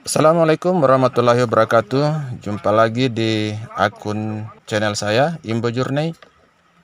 Assalamualaikum warahmatullahi wabarakatuh. Jumpa lagi di akun channel saya Imbo Journey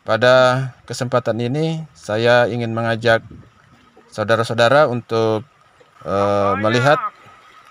Pada kesempatan ini saya ingin mengajak saudara-saudara untuk uh, melihat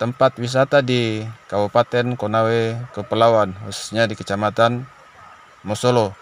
tempat wisata di Kabupaten Konawe Kepulauan khususnya di Kecamatan Mosolo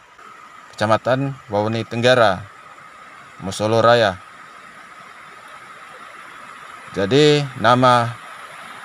Kecamatan Wawuni Tenggara Mosolo Raya. Jadi nama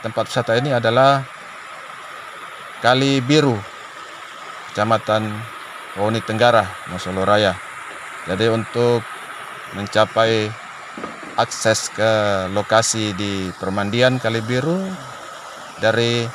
tempat wisata ini adalah Kali Biru, Kecamatan Woni Tenggara, Masolo Raya. Jadi untuk mencapai akses ke lokasi di permandian Kali Biru dari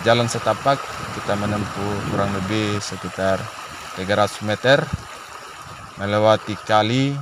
Jalan Setapak kita menempuh kurang lebih sekitar 300 meter melewati kali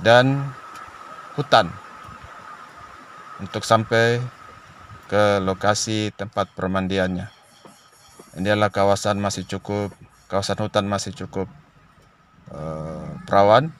dan hutan untuk sampai ke lokasi tempat permandiannya. Ini adalah kawasan masih cukup, kawasan hutan masih cukup uh, perawan.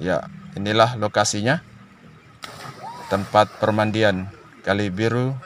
Ya, inilah lokasinya. Tempat permandian Kali Biru,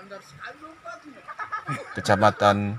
Kecamatan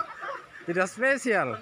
Tidak spesial.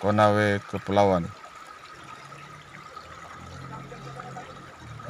Konawe Kepulauan.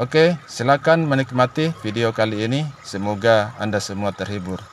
Oke, silakan menikmati video kali ini. Semoga Anda semua terhibur.